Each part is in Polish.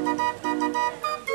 ななななな。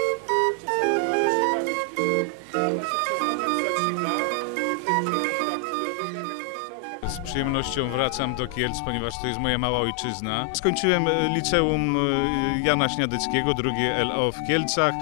Z przyjemnością wracam do Kielc, ponieważ to jest moja mała ojczyzna. Skończyłem e, liceum e, Jana Śniadeckiego, drugie LO w Kielcach.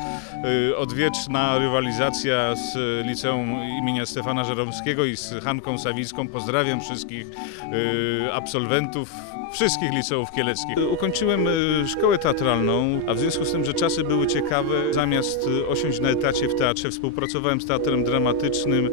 E, Odwieczna rywalizacja z liceum imienia Stefana Żeromskiego i z Hanką Sawicką. Pozdrawiam wszystkich absolwentów wszystkich liceów kieleckich. Ukończyłem szkołę teatralną, a w związku z tym, że czasy były ciekawe, zamiast osiąść na etacie w teatrze, współpracowałem z teatrem dramatycznym,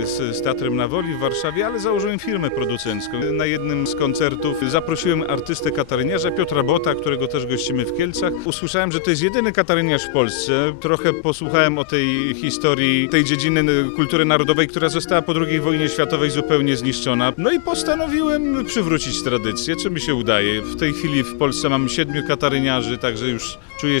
z, z Teatrem na Woli w Warszawie, ale założyłem firmę producencką. Na jednym z koncertów zaprosiłem artystę kataryniarza Piotra Bota, którego też gościmy w Kielcach. Usłyszałem, że to jest jedyny kataryniarz w Polsce. Trochę posłuchałem o tej historii, tej dziedziny kultury narodowej, która została po II wojnie światowej zupełnie zniszczona. No i postanowiłem przywrócić tradycję, czy mi się udaje. W tej chwili w Polsce mamy siedmiu kataryniarzy, także już czuję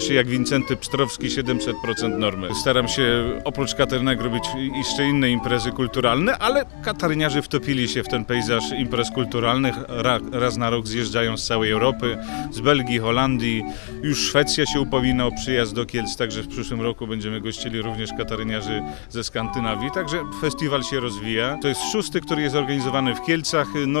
się jak Wincenty Pstrowski, 700% normy. Staram się oprócz katarynek robić jeszcze inne imprezy kulturalne, ale kataryniarze wtopili się w ten pejzaż imprez kulturalnych. Ra, raz na rok zjeżdżają z całej Europy, z Belgii, Holandii. Już Szwecja się upowina o przyjazd do Kielc, także w przyszłym roku będziemy gościli również kataryniarzy ze Skandynawii. Także festiwal się rozwija. To jest szósty, który jest organizowany w Kielcach. No,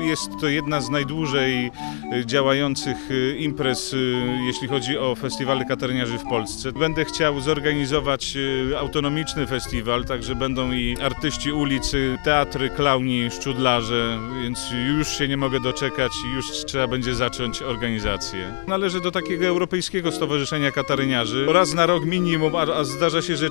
jest to jedna z najdłużej y, działających y, imprez, y, jeśli chodzi o festiwale kataryniarzy w Polsce. Będę chciał zorganizować autonomiczny festiwal, także będą i artyści ulicy, teatry, klauni, szczudlarze, więc już się nie mogę doczekać i już trzeba będzie zacząć organizację. Należę do takiego Europejskiego Stowarzyszenia Kataryniarzy. Raz na rok minimum, a, a zdarza się, że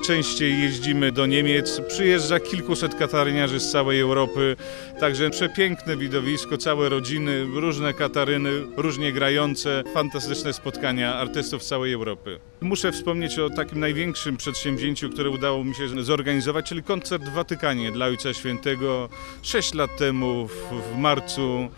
częściej jeździmy do Niemiec. Przyjeżdża kilkuset kataryniarzy z całej Europy, także przepiękne widowisko, całe rodziny, różne kataryny, różnie grające, fantastyczne spotkania artystów z całej Europy. Muszę wspomnieć o takim największym przedsięwzięciu, które udało mi się zorganizować, czyli koncert w Watykanie dla Ojca Świętego. Sześć lat temu, w, marcu,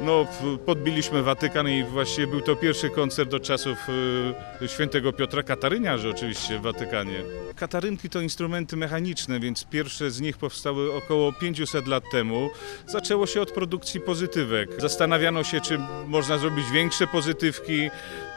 no, podbiliśmy Watykan i właściwie był to pierwszy koncert od czasów y, świętego Piotra Kataryniarzy oczywiście w Watykanie. Katarynki to instrumenty mechaniczne, więc pierwsze z nich powstały około 500 lat temu. Zaczęło się od produkcji pozytywek. Zastanawiano się, czy można zrobić większe pozytywki.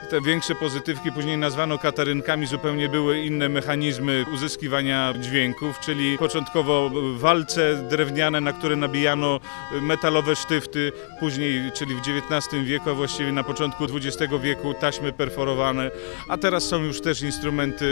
Te większe pozytywki później nazwano katarynkami, zupełnie były inne mechanizmy uzyskiwania dźwięków, czyli początkowo walce drewniane, na które nabijano metalowe sztyfty, później, czyli w XIX wieku, a właściwie na początku XX wieku taśmy perforowane, a teraz są już też instrumenty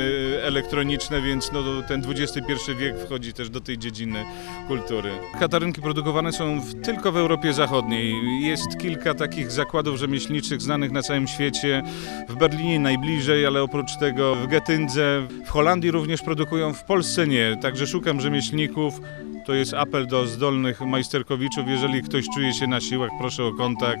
elektroniczne, więc no, ten XXI wiek wchodzi też do tej dziedziny kultury. Katarynki produkowane są w, tylko w Europie Zachodniej. Jest kilka takich zakładów rzemieślniczych znanych na całym świecie. W Berlinie najbliżej, ale oprócz tego w Getyndze, w Holandii również produkują, w Polsce nie. Także szukam rzemieślników. To jest apel do zdolnych majsterkowiczów. Jeżeli ktoś czuje się na siłach, proszę o kontakt.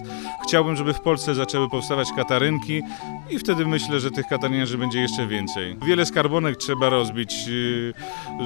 Chciałbym, żeby w Polsce zaczęły powstawać katarynki i wtedy myślę, że tych kataryniarzy będzie jeszcze więcej. Wiele skarbonek trzeba rozbić, yy,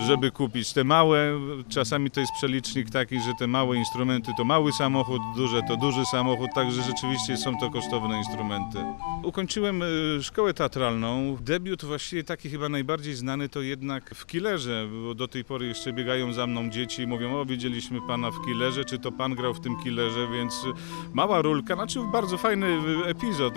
żeby kupić te małe. Czasami to jest przelicznik taki, że te małe instrumenty to mały samochód, duże to duży samochód, także rzeczywiście są to kosztowne instrumenty. Ukończyłem y, szkołę teatralną. Debiut właściwie taki chyba najbardziej znany to jednak w Killerze, bo do tej pory jeszcze biegają za mną dzieci i mówią, o widzieliśmy pana w Killerze, czy to pan grał w tym Killerze, więc y, mała rulka, znaczy bardzo fajny y, epizod,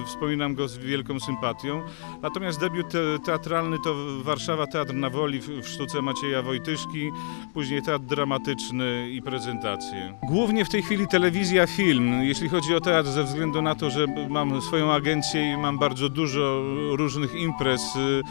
wspominam go z wielką sympatią. Natomiast debiut te, teatralny to Warszawa Teatr na Woli w, sztuce Macieja Wojtyszki, później teatr dramatyczny i prezentacje. Głównie w tej chwili telewizja, film. Jeśli chodzi o teatr, ze względu na to, że mam swoją agencję i mam bardzo dużo różnych imprez, y,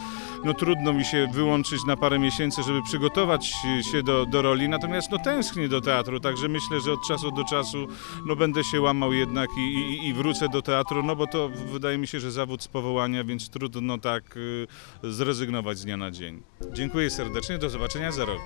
no trudno mi się wyłączyć na parę miesięcy, żeby przygotować się do, do roli, natomiast no tęsknię do teatru, także myślę, że od czasu do czasu no będę się łamał jednak i, i, i wrócę do teatru, no bo to wydaje mi się, że zawód z powołania, więc trudno tak y, zrezygnować z dnia na dzień. Dziękuję serdecznie, do zobaczenia za rok.